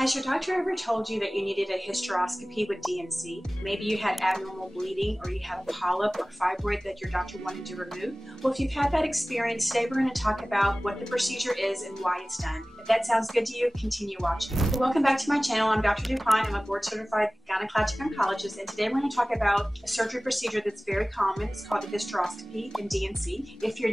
Has your doctor ever told you that you needed a hysteroscopy with D&C? Maybe you had abnormal bleeding or you had a polyp or fibroid that your doctor wanted to remove? Well, if you've had that experience, today we're going to talk about what the procedure is and why it's done. If that sounds good to you, continue watching. Well, welcome back to my channel. I'm Dr. DuPont. I'm a board certified gynecologic oncologist, and today we're going to talk about a surgery procedure that's very common. It's called a hysteroscopy in D&C. If you're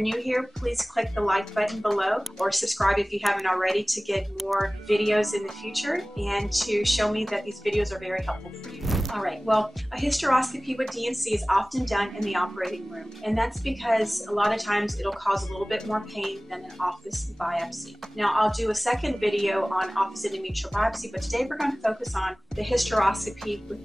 new here, please click the like button below or subscribe if you haven't already to get more videos in the future and to show me that these videos are very helpful for you. All right, well, a hysteroscopy with D&C is often done in the operating room, and that's because a lot of times it'll cause a little bit more pain than an office biopsy. Now, I'll do a second video on office endometrial biopsy, but today we're going to focus on the hysteroscopy with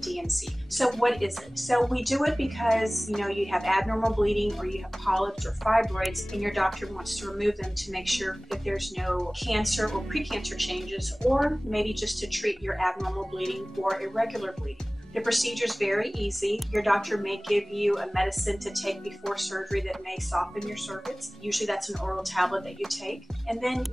D&C. So what is it? So we do it because, you know, you have abnormal bleeding or you have polyps or fibroids and your doctor wants to remove them to make sure that there's no cancer or precancer changes or maybe just to treat your abnormal bleeding or irregular bleeding. The procedure is very easy. Your doctor may give you a medicine to take before surgery that may soften your cervix. Usually that's an oral tablet that you take. And then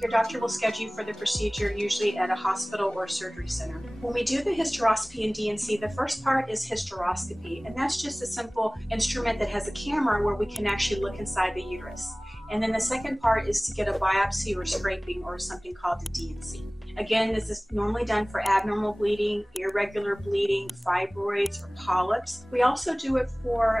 your doctor will schedule you for the procedure, usually at a hospital or surgery center. When we do the hysteroscopy in D&C, the first part is hysteroscopy. And that's just a simple instrument that has a camera where we can actually look inside the uterus. And then the second part is to get a biopsy or scraping or something called a D&C. Again, this is normally done for abnormal bleeding, irregular bleeding, fibroids, or polyps. We also do it for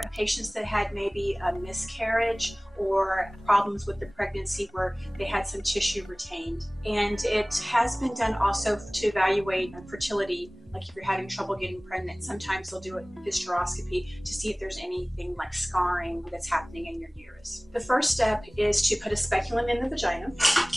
patients that had maybe a miscarriage or problems with the pregnancy where they had some tissue retained. And it has been done also to evaluate fertility like if you're having trouble getting pregnant, sometimes they'll do a hysteroscopy to see if there's anything like scarring that's happening in your uterus. The first step is to put a speculum in the vagina,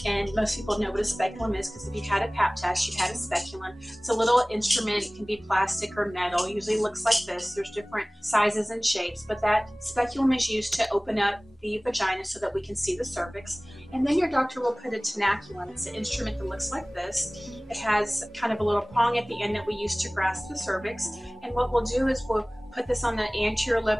and most people know what a speculum is because if you've had a pap test, you've had a speculum. It's a little instrument, it can be plastic or metal, usually looks like this. There's different sizes and shapes, but that speculum is used to open up the vagina so that we can see the cervix. And then your doctor will put a tenaculum. It's an instrument that looks like this. It has kind of a little prong at the end that we use to grasp the cervix. And what we'll do is we'll put this on the anterior lip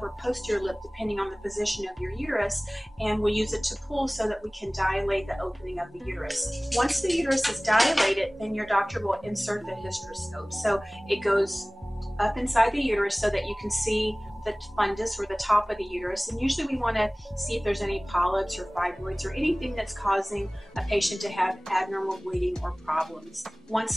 or posterior lip, depending on the position of your uterus, and we'll use it to pull so that we can dilate the opening of the uterus. Once the uterus is dilated, then your doctor will insert the hysteroscope. So it goes up inside the uterus so that you can see the fundus or the top of the uterus. And usually we want to see if there's any polyps or fibroids or anything that's causing a patient to have abnormal bleeding or problems. Once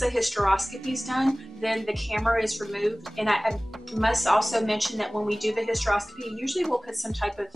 the hysteroscopy is done, then the camera is removed. And I, I must also mention that when we do the hysteroscopy, usually we'll put some type of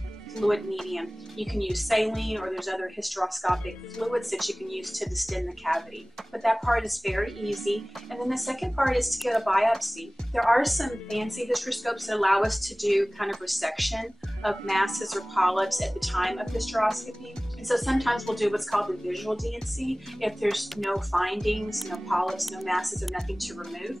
fluid medium. You can use saline or there's other hysteroscopic fluids that you can use to distend the cavity. But that part is very easy. And then the second part is to get a biopsy. There are some fancy hysteroscopes that allow us to do kind of resection of masses or polyps at the time of hysteroscopy. And so sometimes we'll do what's called the visual D&C if there's no findings, no polyps, no masses, or nothing to remove.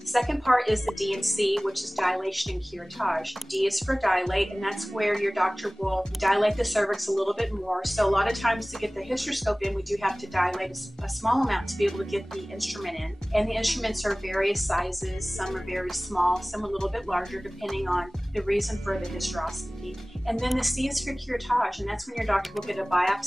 The second part is the D&C, which is dilation and curettage. D is for dilate, and that's where your doctor will dilate the cervix a little bit more. So a lot of times to get the hysteroscope in, we do have to dilate a, a small amount to be able to get the instrument in. And the instruments are various sizes. Some are very small, some a little bit larger, depending on the reason for the hysteroscopy. And then the C is for curettage, and that's when your doctor will get a biopsy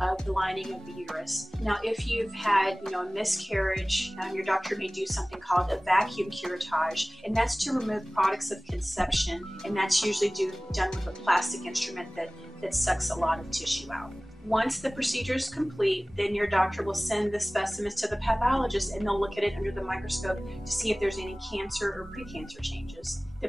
of the lining of the uterus. Now, if you've had, you know, a miscarriage, um, your doctor may do something called a vacuum curettage, and that's to remove products of conception, and that's usually do, done with a plastic instrument that, that sucks a lot of tissue out. Once the procedure is complete, then your doctor will send the specimens to the pathologist and they'll look at it under the microscope to see if there's any cancer or precancer changes. The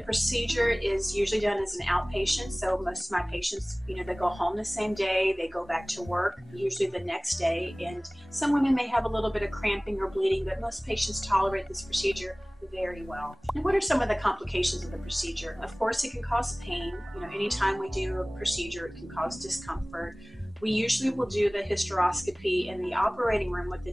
procedure is usually done as an outpatient, so most of my patients, you know, they go home the same day, they go back to work, usually the next day, and some women may have a little bit of cramping or bleeding, but most patients tolerate this procedure very well. And what are some of the complications of the procedure? Of course, it can cause pain. You know, anytime we do a procedure, it can cause discomfort. We usually will do the hysteroscopy in the operating room with the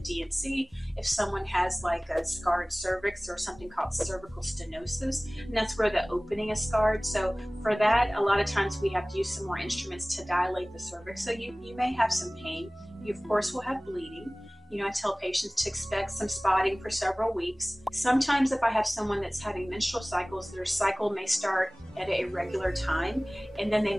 D&C if someone has like a scarred cervix or something called cervical stenosis, and that's where the opening is scarred. So for that, a lot of times we have to use some more instruments to dilate the cervix. So you, you may have some pain. You of course will have bleeding. You know, I tell patients to expect some spotting for several weeks. Sometimes, if I have someone that's having menstrual cycles, their cycle may start at a regular time and then they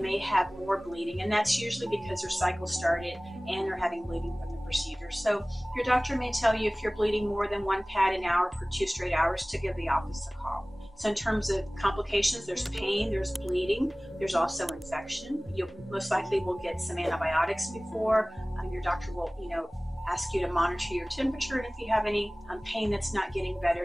may have more bleeding. And that's usually because their cycle started and they're having bleeding from the procedure. So your doctor may tell you if you're bleeding more than one pad an hour for two straight hours to give the office a call. So in terms of complications, there's pain, there's bleeding, there's also infection. You most likely will get some antibiotics before. Um, your doctor will, you know, ask you to monitor your temperature and if you have any um, pain that's not getting better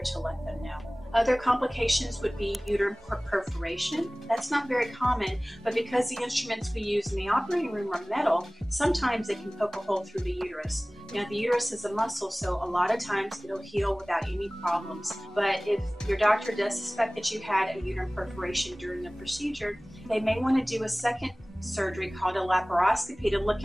to let them know. Other complications would be uterine perforation. That's not very common, but because the instruments we use in the operating room are metal, sometimes they can poke a hole through the uterus. Now, the uterus is a muscle, so a lot of times it'll heal without any problems. But if your doctor does suspect that you had a uterine perforation during the procedure, they may want to do a second surgery called a laparoscopy to look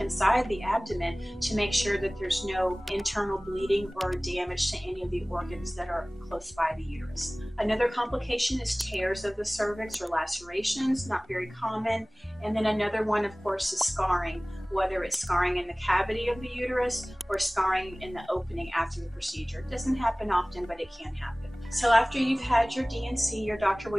inside the abdomen to make sure that there's no internal bleeding or damage to any of the organs that are close by the uterus. Another complication is tears of the cervix or lacerations, not very common. And then another one, of course, is scarring, whether it's scarring in the cavity of the uterus or scarring in the opening after the procedure. It doesn't happen often, but it can happen. So after you've had your D&C, your doctor will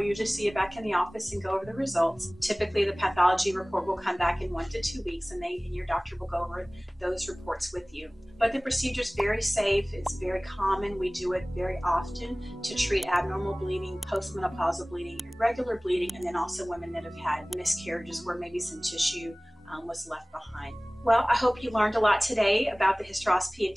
usually see you back in the office and go over the results. Typically, the pathology report will come back in one to two weeks, and they and your doctor will go over those reports with you. But the procedure is very safe. It's very common. We do it very often to treat abnormal bleeding, postmenopausal bleeding, irregular bleeding, and then also women that have had miscarriages where maybe some tissue um, was left behind. Well, I hope you learned a lot today about the hysteroscopy of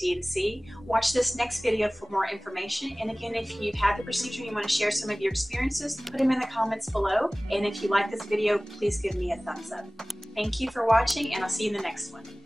D&C. Watch this next video for more information. And again, if you've had the procedure and you want to share some of your experiences, put them in the comments below. And if you like this video, please give me a thumbs up. Thank you for watching, and I'll see you in the next one.